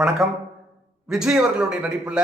வணக்கம். விஜய் அவர்களுடைய நடிப்பில்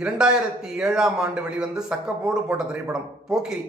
இரண்டாயிரத்தி ஏழாம் ஆண்டு வெளிவந்து சக்கப்போடு போட்ட திரைப்படம் போக்கிரி.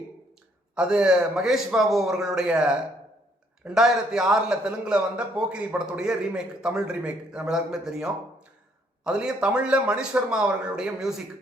அது மகேஷ் பாபு அவர்களுடைய ரெண்டாயிரத்தி ஆறில் தெலுங்கில் வந்த போக்கிரி படத்துடைய ரீமேக் தமிழ் ரீமேக் நம்ம எல்லாருக்குமே தெரியும். அதுலேயும் தமிழில் மணிஷ் சர்மா அவர்களுடைய மியூசிக்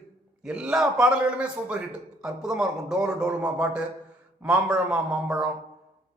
எல்லா பாடல்களுமே சூப்பர் ஹிட் அற்புதமாக இருக்கும். டோலு டோலுமா பாட்டு மாம்பழமா மாம்பழம்.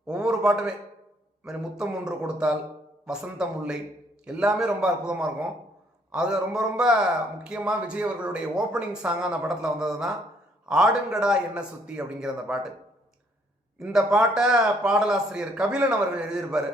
ஒவ்வொரு பாட்டுமே. மாதிரி முத்தம் ஒன்று கொடுத்தால் வசந்தம் முல்லை. எல்லாமே ரொம்ப அற்புதமாக இருக்கும். அது ரொம்ப ரொம்ப முக்கியமாக விஜய் அவர்களுடைய ஓப்பனிங் சாங்காக அந்த படத்தில் வந்தது தான் ஆடுங்கடா என்ன சுத்தி அப்படிங்கிற அந்த பாட்டு. இந்த பாட்டை பாடலாசிரியர் கபிலன் அவர்கள் எழுதியிருப்பார்.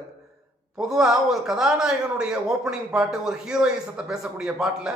பொதுவாக ஒரு கதாநாயகனுடைய ஓப்பனிங் பாட்டு ஒரு ஹீரோயிசத்தை பேசக்கூடிய பாட்டில்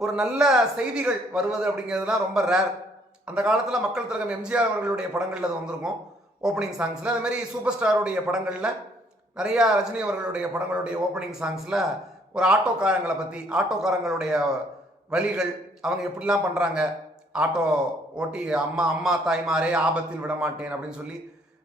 ஒரு நல்ல செய்திகள் வருவது அப்படிங்கிறதுலாம் ரொம்ப ரேர் அந்த காலத்தில் மக்கள் திலகம் எம்ஜிஆர் அவர்களுடைய படங்களில் அது வந்திருக்கும் ஓப்பனிங் சாங்ஸில் அதுமாரி சூப்பர் ஸ்டாருடைய படங்களில் நிறையா ரஜினி அவர்களுடைய படங்களுடைய ஓப்பனிங் சாங்ஸில் ஒரு ஆட்டோக்காரங்களை பற்றி ஆட்டோக்காரங்களுடைய வழிகள் அவங்க எப்படிலாம் பண்ணுறாங்க ஆட்டோ ஓட்டி அம்மா அம்மா தாய்மாரே ஆபத்தில் விட மாட்டேன் அப்படின்னு சொல்லி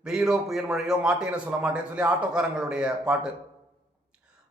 வெயிலோ புயல் மழையோ மாட்டேன்னு சொல்ல மாட்டேன்னு சொல்லி ஆட்டோக்காரங்களுடைய பாட்டு.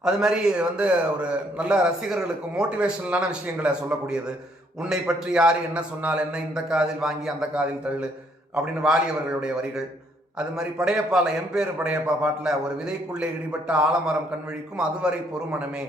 அது மாதிரி வந்து ஒரு நல்ல ரசிகர்களுக்கு மோட்டிவேஷனலான விஷயங்களை சொல்லக்கூடியது. உன்னை பற்றி யார் என்ன சொன்னால் என்ன? இந்த காதில் வாங்கி அந்த காதில் தள்ளு அப்படின்னு வாலியவர்களுடைய வரிகள். அது மாதிரி படையப்பால எம்பேரு படையப்பா பாட்டில் ஒரு விதைக்குள்ளே இடிபட்ட ஆலமரம் கண்வழிக்கும் அதுவரை பொறுமனமே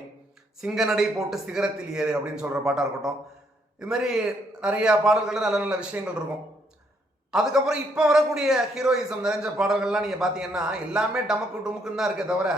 சிங்கநடை போட்டு சிகரத்தில் ஏறு அப்படின்னு சொல்கிற பாட்டாக இருக்கட்டும். இது மாதிரி நிறைய பாடல்கள் நல்ல நல்ல விஷயங்கள் இருக்கும். அதுக்கப்புறம் இப்போ வரக்கூடிய ஹீரோயிசம் நிறைஞ்ச பாடல்கள்லாம் நீங்கள் பார்த்தீங்கன்னா எல்லாமே டமக்கு டுமுக்குன்னு தான் இருக்கே தவிர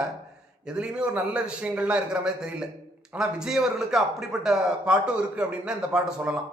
எதுலேயுமே ஒரு நல்ல விஷயங்கள்லாம் இருக்கிற மாதிரி தெரியல. ஆனால் விஜய் அவர்களுக்கு அப்படிப்பட்ட பாட்டும் இருக்குது அப்படின்னா இந்த பாட்டை சொல்லலாம்.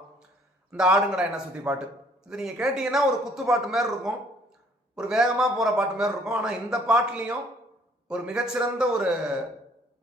இந்த ஆடுங்கடா என்ன சுற்றி பாட்டு. இது நீங்கள் கேட்டிங்கன்னா ஒரு குத்து பாட்டு மாதிரி இருக்கும். ஒரு வேகமாக போகிற பாட்டு மாதிரி இருக்கும். ஆனால் இந்த பாட்டுலேயும் ஒரு மிகச்சிறந்த ஒரு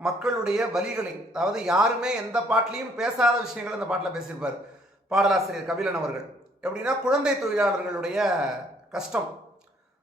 மக்களுடைய வலிகளை அதாவது யாருமே எந்த பாட்டிலையும் பேசாத விஷயங்கள் இந்த பாட்டில் பேசியிருப்பார். பாடலாசிரியர் கபிலன் அவர்கள். எப்படின்னா குழந்தை தொழிலாளர்களுடைய கஷ்டம்.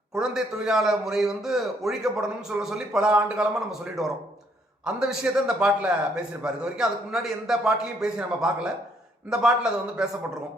குழந்தை தொழிலாளர் முறை வந்து ஒழிக்கப்படணும்னு சொல்ல சொல்லி பல ஆண்டு காலமாக நம்ம சொல்லிட்டு வரோம். அந்த விஷயத்த இந்த பாட்டில் பேசியிருப்பார். இது வரைக்கும் அதுக்கு முன்னாடி எந்த பாட்டிலையும் பேசி நம்ம பார்க்கல. இந்த பாட்டில் அது வந்து பேசப்பட்டிருக்கும்.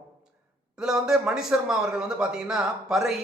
இதில் வந்து மணி சர்மா அவர்கள் வந்து பார்த்தீங்கன்னா பறை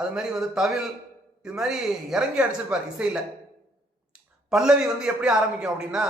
அது மாதிரி வந்து தவில் இது மாதிரி இறங்கி அடிச்சிருப்பார் இசையில். பல்லவி வந்து எப்படி ஆரம்பிக்கும் அப்படின்னா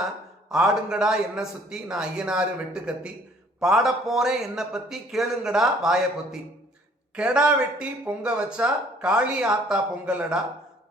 ஆடுங்கடா என்ன சுத்தி நான் ஐயனாறு வெட்டு கத்தி. பாடப்போறேன் என்னை பத்தி கேளுங்கடா வாய பொத்தி. கெடா வெட்டி பொங்க வச்சா காளி ஆத்தா பொங்கலடா.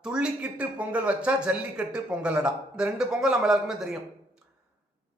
துள்ளிக்கிட்டு பொங்கல் வச்சா ஜல்லிக்கட்டு பொங்கலடா. இந்த ரெண்டு பொங்கல் நம்ம எல்லாருக்குமே தெரியும்.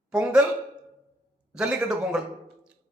பொங்கல் ஜல்லிக்கட்டு பொங்கல்.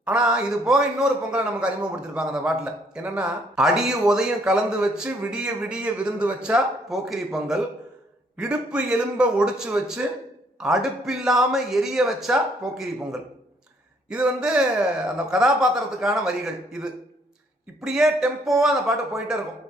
ஆனால் இது போக இன்னொரு பொங்கலை நமக்கு அறிமுகப்படுத்திருப்பாங்க அந்த பாட்டில். என்னன்னா அடியும் உதையும் கலந்து வச்சு விடிய விடிய விருந்து வச்சா போக்கிரி பொங்கல். இடுப்பு எலும்ப ஒடிச்சு வச்சு அடுப்பில்லாமல் எரிய வச்சா போக்கிரி பொங்கல். இது வந்து அந்த கதாபாத்திரத்துக்கான வரிகள் இது. இப்படியே டெம்போவாக அந்த பாட்டு போயிட்டே இருக்கும்.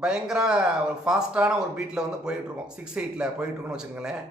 பயங்கர ஒரு ஃபாஸ்ட்டான ஒரு பீட்டில் வந்து போயிட்டுருக்கோம் சிக்ஸ் எயிட்டில் போயிட்டுருக்குன்னு வச்சுக்கோங்களேன்.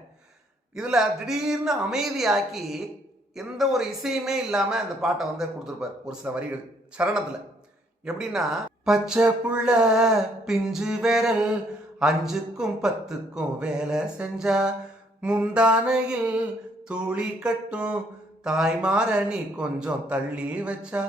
இதில் திடீர்னு அமைதியாக்கி எந்த ஒரு இசையுமே இல்லாமல் அந்த பாட்டை வந்து கொடுத்துருப்பார் ஒரு சில வரிகள் சரணத்தில். எப்படின்னா பச்சை புள்ள பிஞ்சு விரல் அஞ்சுக்கும் பத்துக்கும் வேலை செஞ்சா முந்தானையில் தூளி கட்டும். தாய்மார நீ கொஞ்சம் தள்ளி வச்சா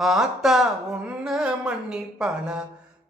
ஆத்தா உன்ன மன்னிப்பாளா?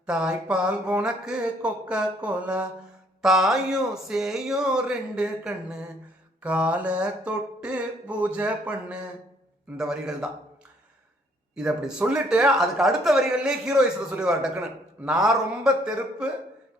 தாய்ப்பால் உனக்கு கொக்க கோலா தாயும் சேயும் ரெண்டு கண்ணு காலை தொட்டு பூஜை பண்ணு. இந்த வரிகள் தான். இது அப்படி சொல்லிட்டு அதுக்கு அடுத்த வரிகள்லேயே ஹீரோயிசத்தை சொல்லுவார் டக்குன்னு. நான் ரொம்ப தெருப்பு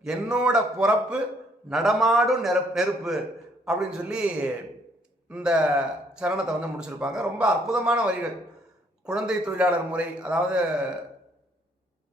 என்னோட பிறப்பு நடமாடும் நெருப்பு நெருப்பு அப்படின்னு சொல்லி இந்த சரணத்தை வந்து முடிச்சிருப்பாங்க. ரொம்ப அற்புதமான வரிகள். குழந்தை தொழிலாளர் முறை அதாவது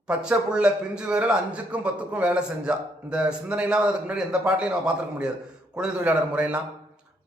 பச்சை புள்ள பிஞ்சு விரல் அஞ்சுக்கும் பத்துக்கும் வேலை செஞ்சா. இந்த சிந்தனைலாம் அதுக்கு முன்னாடி எந்த பாட்டிலையும் நம்ம பார்த்துருக்க முடியாது. குழந்தை தொழிலாளர் முறையெல்லாம்.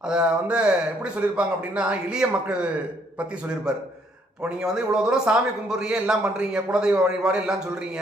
அதை வந்து எப்படி சொல்லியிருப்பாங்க அப்படின்னா எளிய மக்கள் பற்றி சொல்லியிருப்பார். இப்போ நீங்கள் வந்து இவ்வளோ தூரம் சாமி கும்பிட்றீங்க எல்லாம் பண்ணுறீங்க குலதெய்வ வழிபாடு எல்லாம் சொல்கிறீங்க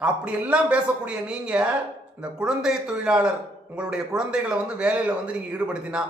அப்படி எல்லாம் பேசக்கூடிய நீங்கள் இந்த குழந்தை தொழிலாளர் உங்களுடைய குழந்தைகளை வந்து வேலையில் வந்து நீங்கள் ஈடுபடுத்தினா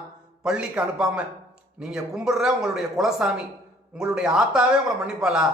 பள்ளிக்கு அனுப்பாமல் நீங்கள் கும்பிடுற உங்களுடைய குலசாமி உங்களுடைய ஆத்தாவே உங்களை மன்னிப்பாளா?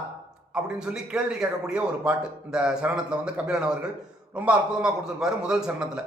அப்படின்னு சொல்லி கேள்வி கேட்கக்கூடிய ஒரு பாட்டு இந்த சரணத்தில் வந்து கபிலன் அவர்கள் ரொம்ப அற்புதமாக கொடுத்துருப்பாரு முதல் சரணத்தில்.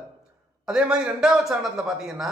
அதே மாதிரி ரெண்டாவது சரணத்தில் பார்த்தீங்கன்னா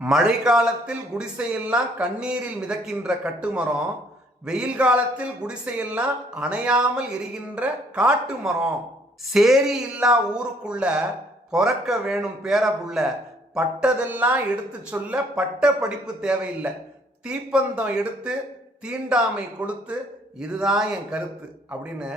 மழை காலத்தில் குடிசையெல்லாம் கண்ணீரில் மிதக்கின்ற கட்டுமரம் வெயில் காலத்தில் குடிசையெல்லாம் அணையாமல் எரிகின்ற காட்டு மரம் சேரி இல்லா ஊருக்குள்ள பிறக்க வேணும் பேரபுள்ள. பட்டதெல்லாம் எடுத்து சொல்ல பட்ட படிப்பு தேவையில்லை. தீப்பந்தம் எடுத்து தீண்டாமை கொடுத்து இதுதான் என் கருத்து அப்படின்னு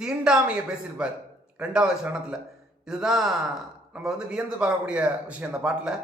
தீண்டாமையை பேசியிருப்பார் ரெண்டாவது சரணத்தில். இதுதான் நம்ம வந்து வியந்து பார்க்கக்கூடிய விஷயம் அந்த பாட்டில்.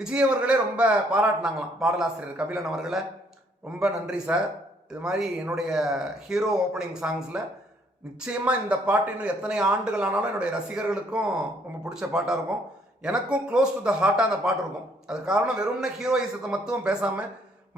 விஜய் அவர்களே ரொம்ப பாராட்டினாங்களாம் பாடலாசிரியர் கபிலன் அவர்களை. ரொம்ப நன்றி சார். இது மாதிரி என்னுடைய ஹீரோ ஓப்பனிங் சாங்ஸில் நிச்சயமாக இந்த பாட்டு இன்னும் எத்தனை ஆண்டுகள் ஆனாலும் என்னுடைய ரசிகர்களுக்கும் ரொம்ப பிடிச்ச பாட்டாக இருக்கும். எனக்கும் க்ளோஸ் டு த ஹார்ட்டாக அந்த பாட்டு இருக்கும். அது காரணம் வெறும்ன ஹீரோயிசத்தை மட்டும் பேசாமல்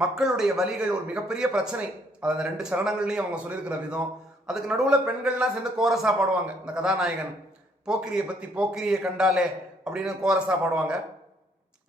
மக்களுடைய வலிகள் ஒரு மிகப்பெரிய பிரச்சனை. அது அந்த ரெண்டு சரணங்கள்லையும் அவங்க சொல்லியிருக்கிற விதம். அதுக்கு நடுவில் பெண்கள்லாம் சேர்ந்து கோரஸாக பாடுவாங்க. இந்த கதாநாயகன் போக்கிரியை பற்றி போக்கிரியை கண்டாலே அப்படின்னு கோரஸாக பாடுவாங்க.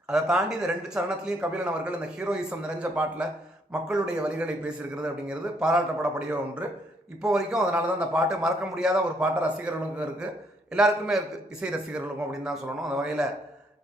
அதை தாண்டி இந்த ரெண்டு சரணத்துலையும் கபிலன் அவர்கள் இந்த ஹீரோயிசம் நிறைஞ்ச பாட்டில் மக்களுடைய வழிகளை பேசியிருக்கிறது அப்படிங்கிறது பாராட்டப்படப்படிய ஒன்று. இப்போ வரைக்கும் அதனால தான் அந்த பாட்டு மறக்க முடியாத ஒரு பாட்டு ரசிகர்களுக்கும் இருக்குது எல்லாருக்குமே இருக்குது இசை ரசிகர்களுக்கும் அப்படின்னு தான் சொல்லணும். அந்த வகையில்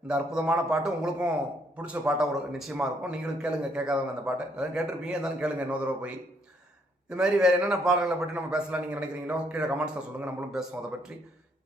இந்த அற்புதமான பாட்டு உங்களுக்கும் பிடிச்ச பாட்டாக ஒரு நிச்சயமாக இருக்கும். நீங்களும் கேளுங்க கேட்காதவங்க அந்த பாட்டை. அதான் கேட்டிருப்பீங்க இருந்தாலும் கேளுங்க இன்னொரு தடவை போய். இது மாதிரி வேறு என்னென்ன பாடல்களை பற்றி நம்ம பேசலாம் நீங்கள் நினைக்கிறீங்களோ கீழே கமெண்ட்ஸில் சொல்லுங்கள் நம்மளும் பேசுவோம் அதை பற்றி.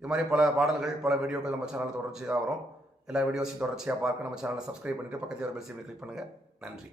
இது மாதிரி பல பாடல்கள் பல வீடியோக்கள் நம்ம சேனலில் தொடர்ச்சியாக வரும். எல்லா வீடியோஸையும் தொடர்ச்சியாக பார்க்க நம்ம சேனலை சப்ஸ்கிரைப் பண்ணிவிட்டு பக்கத்தில் ஒரு பெல் சிம்பிள் கிளிக் பண்ணுங்கள் நன்றி.